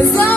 Cause I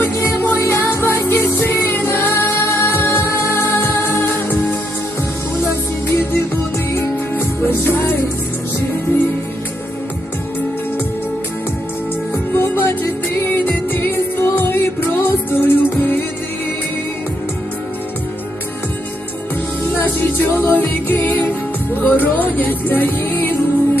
Наші чоловіки боронять країну.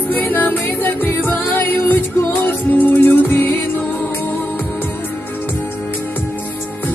Спинами закривають кожну людину.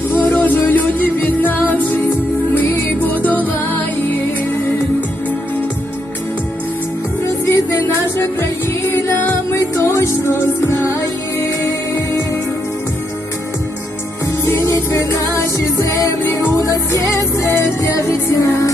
Ворожу люті піднавшись, ми подолаємо. Розвідне наша країна, ми точно знаємо. ще наші землі у нас є все для життя.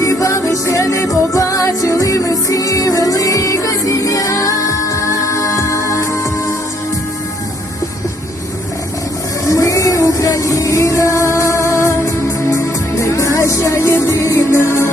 І ми ще не побачили ми всі велика сім'я. Ми Україна, найкраща єдина.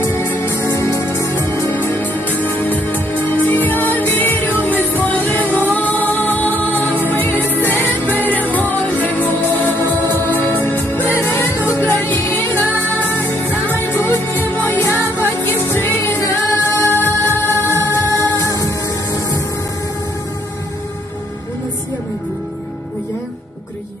Моє майбутнє, моє Україна.